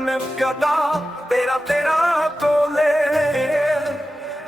ਨਾਨਕ ਦਾ ਤੇਰਾ ਤੇਰਾ ਤੋਲੇ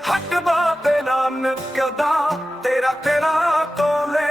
ਹੱਕ ਬਾਬੇ ਨਾਮ ਕਦਾ ਤੇਰਾ ਤੇਰਾ ਤੋਲੇ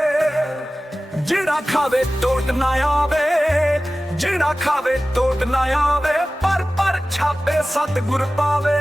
ਜਿਹੜਾ ਖਾਵੇ ਟੋਟ ਨਾ ਆਵੇ, ਜਿਹੜਾ ਖਾਵੇ ਟੋਟ ਨਾ ਆਵੇ, ਪਰ ਪਰ ਛਾਪੇ ਸਤਿਗੁਰ ਪਾਵੇ।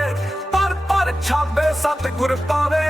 ਪਰ ਪਰ ਛਾਪੇ ਸਤਿਗੁਰ ਪਾਵੇ,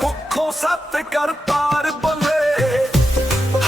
ਭੁੱਖੋ ਸਤ ਕਰ ਪਾਰ ਬਲੇ।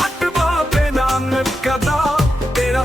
ਹੱਟ ਬਾਬੇ ਨਾਨਕ ਦਾ ਤੇਰਾ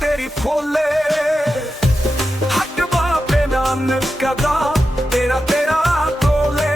ਤੇਰੀ ਫੋਲੇ ਹੱਕ ਬਾਪੇ ਨਾਨਕ ਕਦਾ ਤੇਰਾ ਤੇਰਾ ਤੋਲੇ।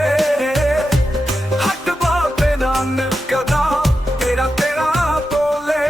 ਹੱਕ ਬਾਬੇ ਨਾਨਕ ਕਦਾ ਤੇਰਾ ਤੇਰਾ ਤੋਲੇ।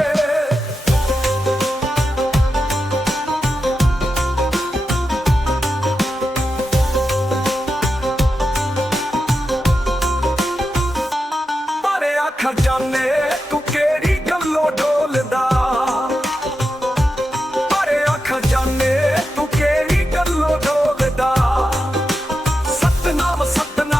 ਮਾਰਿਆ ਖਜ਼ਾਨੇ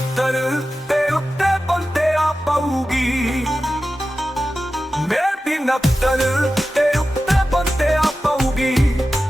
ਮੇਰੀ ਤੇ ਉੱਤੇ ਬੰਦੇ ਆ ਪਊਗੀ। ਮੇਰੀ ਨੱਤਰ ਤੇ ਉੱਤੇ ਬੰਦੇ ਆ ਪਊਗੀ।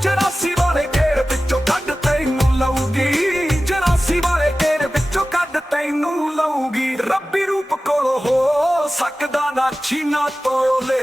ਚਰਾਸੀ ਵਾਲੇ ਘੇਰ ਵਿੱਚੋਂ ਕੱਢ ਤੈਨੂੰ ਲਊਗੀ। ਚਰਾਸੀ ਵਾਲੇ ਘੇਰ ਵਿੱਚੋਂ ਕੱਢ ਤੈਨੂੰ ਲਊਗੀ। ਰੱਬੀ ਰੂਪ ਕੋਲ ਹੋ ਸਕਦਾ ਨਾ ਛੀਨਾ ਤੋਲੇ।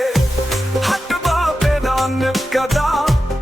ਹੱਟ ਬਾਬੇ ਨਾਨਕ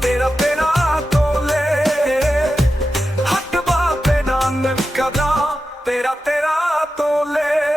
ਤੇਰਾ ਤੇਰਾ ਤੋਲੇ। ਹੱਟ ਬਾਬੇ ਨਾਨਕ ਤੇਰਾ ਤੇਰਾ ਤੋਲੇ